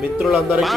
మిత్రులందరికీ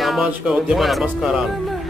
సామాజిక ఉద్యమ నమస్కారాలు.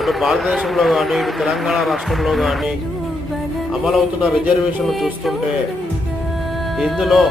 అటు భారతదేశంలో కానీ ఇటు తెలంగాణ రాష్ట్రంలో కానీ అమలవుతున్న రిజర్వేషన్లు చూస్తుంటే ఇందులో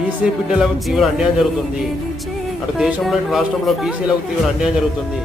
బీసీ బిడ్డలకు తీవ్ర అన్యాయం జరుగుతుంది. అటు దేశంలో రాష్ట్రంలో బీసీలకు తీవ్ర అన్యాయం జరుగుతుంది.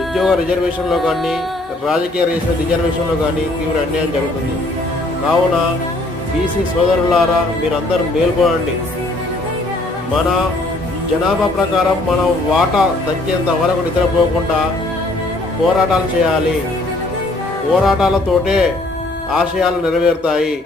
ఉద్యోగ రిజర్వేషన్లో కానీ రాజకీయ రిజ- రిజర్వేషన్లో కానీ తీవ్ర అన్యాయం జరుగుతుంది. కావున బీసీ సోదరులారా మీరందరూ మేల్కొనండి. మన జనాభా ప్రకారం మనం వాటా తగ్గేంత వరకు నిద్రపోకుండా పోరాటాలు చేయాలి. పోరాటాలతోటే ఆశయాలు నెరవేరుతాయి.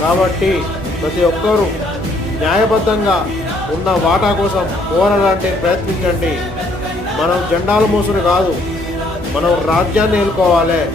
కాబట్టి ప్రతి ఒక్కరూ న్యాయబద్ధంగా ఉన్న వాటా కోసం పోరాడడానికి ప్రయత్నించండి. మనం జెండాలు మోసుడు కాదు మనం రాజ్యాన్ని ఎదుర్కోవాలి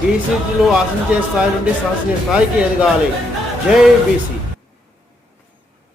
బీసీలు ఆశించే స్థాయి నుండి శాసనీయ స్థాయికి ఎదగాలి. జై బీసీ.